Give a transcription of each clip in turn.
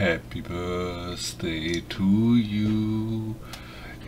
Happy Birthday to you.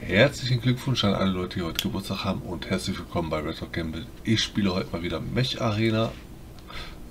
Herzlichen Glückwunsch an alle Leute, die heute Geburtstag haben und herzlich willkommen bei Red Rock Gamble. Ich spiele heute mal wieder Mech Arena.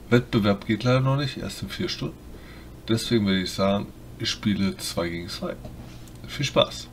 Wettbewerb geht leider noch nicht, erst in vier Stunden. Deswegen würde ich sagen, ich spiele 2 gegen 2. Viel Spaß!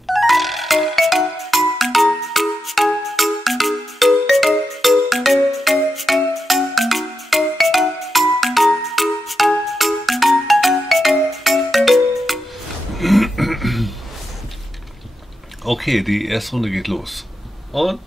Okay, die erste Runde geht los. Und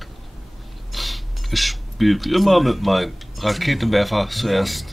ich spiele wie immer mit meinem Raketenwerfer zuerst.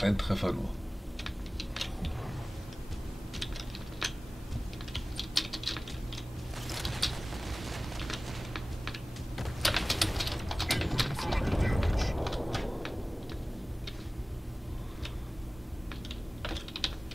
Ein Treffer nur.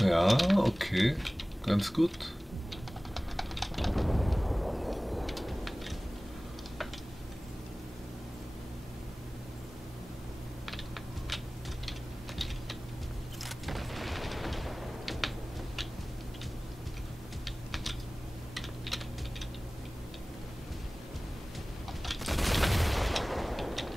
Ja, okay. Ganz gut.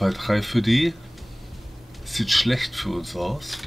Zwei, drei für die. Sieht schlecht für uns aus.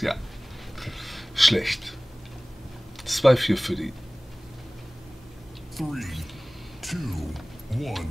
Ja. Schlecht. Zwei, vier für die. Three, two, one.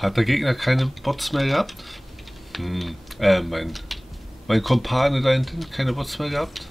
Hat der Gegner keine Bots mehr gehabt? Hm, äh, mein, mein Kompane da hinten keine Bots mehr gehabt?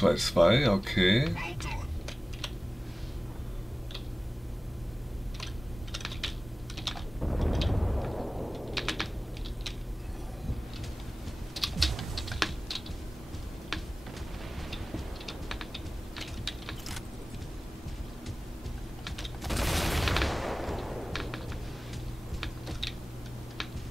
2-2, okay.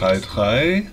3-3.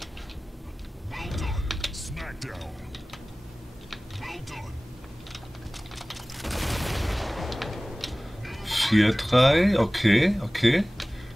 Vier, drei, okay, okay.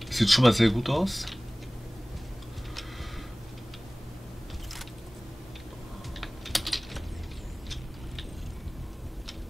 Sieht schon mal sehr gut aus.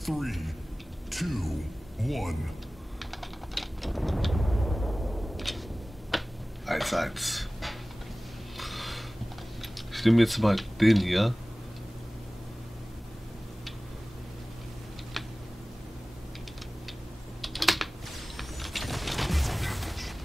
Three, two, one. 1-1. Ich nehme jetzt mal den hier.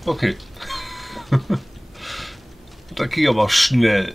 Okay. da ging aber schnell.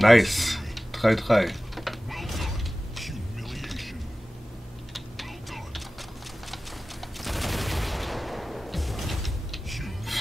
Nice. 3-3.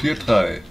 Well done.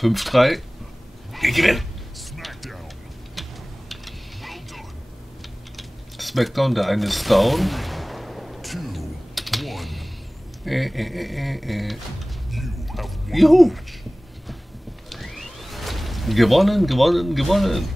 5-3. Wir gewinnen. Smackdown. Der eine ist down. Äh, äh, äh, äh, äh. Juhu. Gewonnen, gewonnen, gewonnen.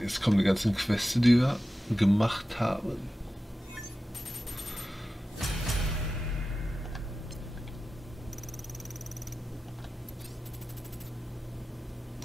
Jetzt kommen die ganzen Quests, die wir gemacht haben.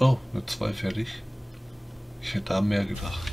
Oh, nur zwei fertig. Ich hätte da mehr gedacht.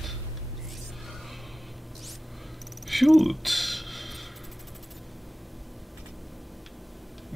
Gut.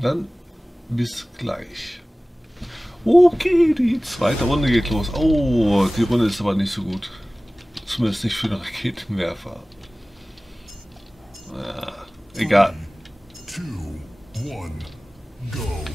Dann bis gleich. Okay, die zweite Runde geht los. Oh, die Runde ist aber nicht so gut. Zumindest nicht für den Raketenwerfer. Ja, egal. Two, one, go.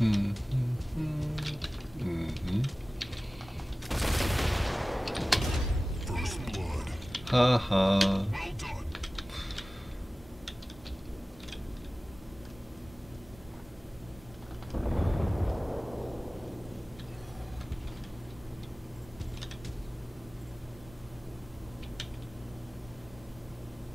음. 음. 음. 하하.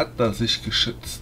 Hat er sich geschützt?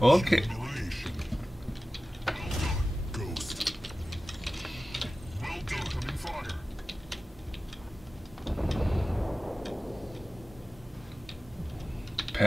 Okay.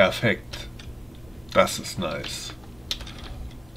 Perfekt. Das ist nice.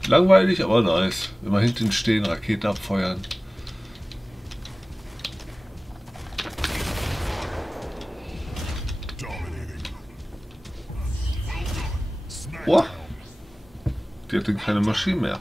Langweilig, aber nice. Immer hinten stehen, Rakete abfeuern. Boah. Die hatten keine Maschine mehr.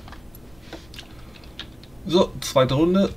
So, zweite Runde.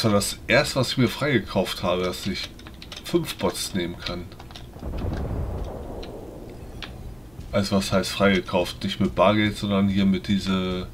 Das war das erste, was ich mir freigekauft habe, dass ich fünf Bots nehmen kann. Also was heißt freigekauft? Nicht mit Bargeld, sondern hier mit diese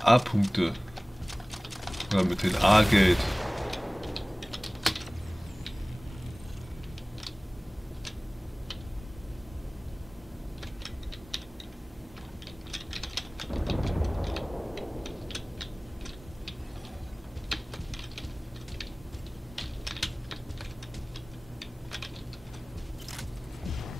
A-Punkte. Oder mit den A-Geld.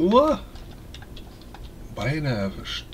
Uah. Beine erwischt.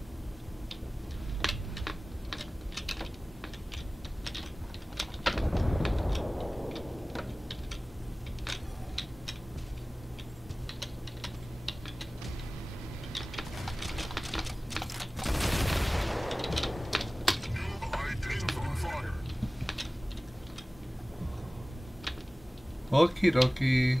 Okidoki.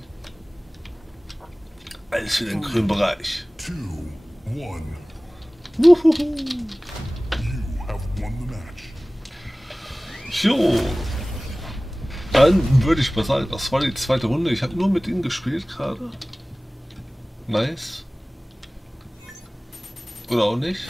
Alles für den grünen Bereich. Two, one. Wuhuhu. You have won the match. Jo. Dann würde ich mal sagen, das war die zweite Runde. Ich habe nur mit ihnen gespielt gerade. Nice. Oder auch nicht.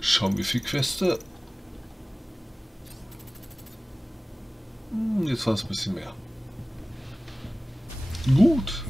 Schauen, wie viel Queste. Jetzt war es ein bisschen mehr. Gut.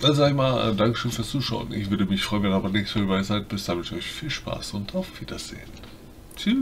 Dann sag ich mal, äh, Dankeschön fürs Zuschauen. Ich würde mich freuen, wenn ihr aber nächstes Mal dabei seid. Bis dann wünsche ich euch viel Spaß und auf Wiedersehen. Tschüss.